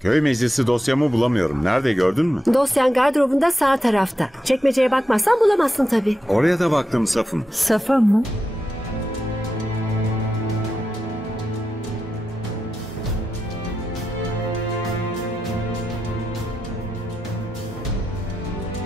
Köy meclisi dosyamı bulamıyorum. Nerede gördün mü? Dosyan gardırobunda sağ tarafta. Çekmeceye bakmazsan bulamazsın tabii. Oraya da baktım Safın. Safa mı?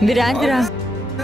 Virendra.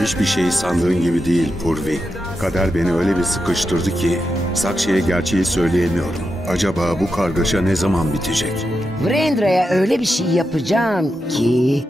Hiçbir şey sandığın gibi değil Purvi. Kader beni öyle bir sıkıştırdı ki Sakşi'ye gerçeği söyleyemiyorum. Acaba bu kargaşa ne zaman bitecek? Vrendra'ya öyle bir şey yapacağım ki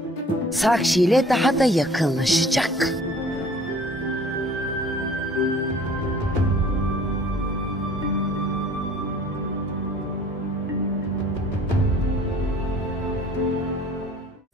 Sakshi ile daha da yakınlaşacak.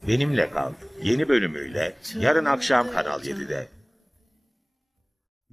Benimle Kal yeni bölümüyle yarın akşam Kanal 7'de.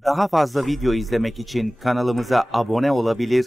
Daha fazla video izlemek için kanalımıza abone olabilir,